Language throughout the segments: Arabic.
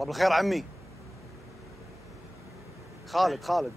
الله بالخير عمي. خالد خالد.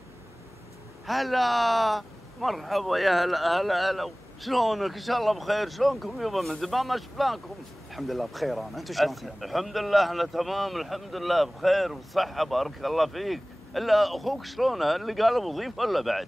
هلا. مرحبا يا هلا هلا هلا. شلونك؟ إن شاء الله بخير. شلونكم يبا من زمان ما شفناكم. الحمد لله بخير أنا. أنتم شلونكم الحمد لله إحنا تمام. الحمد لله بخير وبصحه بارك الله فيك. الا أخوك شلونه اللي قال وظيفة ولا بعد؟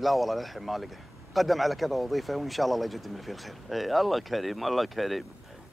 لا والله للحين ما لقى. قدم على كذا وظيفة وإن شاء الله الله يقدم له فيه الخير إي الله كريم الله كريم.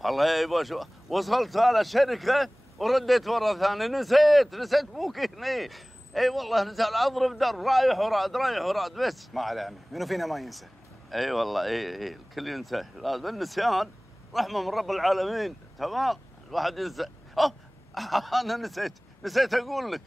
والله يا يبا شو وصلت على الشركة ورديت ورا ثاني نسيت نسيت أبوك هني إي والله نسيت أضرب درب رايح وراد رايح وراد بس. ما عليه عمي منو فينا ما ينسى. إي والله إي إي الكل ينسى. لازم النسيان رحمة من رب العالمين. تمام؟ الواحد ينسى. أوه أنا نسيت نسيت أقول لك.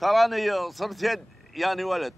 تراني صرت يد ياني ولد.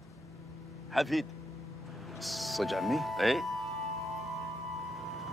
حفيد. صدق عمي؟ إي.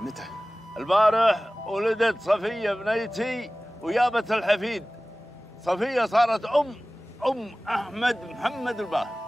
متى؟ البارح ولدت صفية بنيتي. وجابت الحفيد. صفية صارت أم أم أحمد محمد الباهر.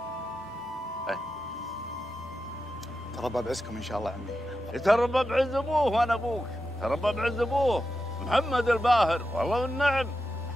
تربى بعزكم إن شاء الله عمي. يتربى بعز أبوه وأنا أبوك. تربى بعز أبوه محمد الباهر. والله والنعم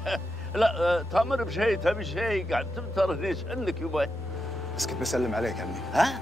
لا آه، تأمر بشيء تبي شيء قاعد تمتر ليش عندك يبا بس كنت بسلم عليك عمي. ها؟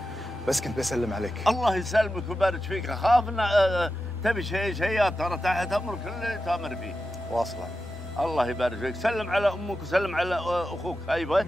بس كنت بسلم عليك. الله يسلمك ويبارك فيك. أخاف إن آه، تبي شيء شيء ترى تحت أمرك اللي تأمر فيه. واصل عمي الله يبارك فيك. سلم على أمك وسلم على أخوك. أيوه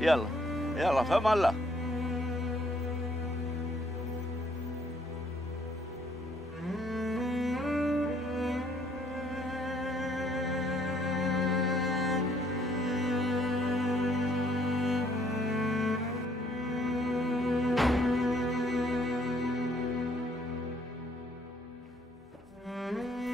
يلا. يلا فما الله.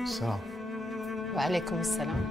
السلام وعليكم السلام.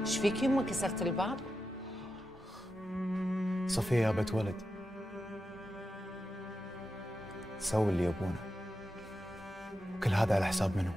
إيش فيك يمه كسرت الباب؟ صفية جابت ولد. سوي اللي يبونه. وكل هذا على حساب منو؟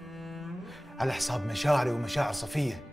على حساب مشاعري ومشاعر صفية.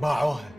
باعوها.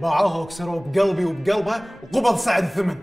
باعوها وكسروا بقلبي وبقلبها وقبض سعد الثمن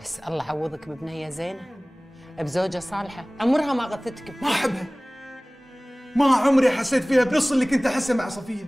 بس الله عوضك ببنيه زينة. بزوجة صالحة. عمرها ما غثتك. ما أحبها. ما عمري حسيت فيها بنص اللي كنت احسه مع صفية.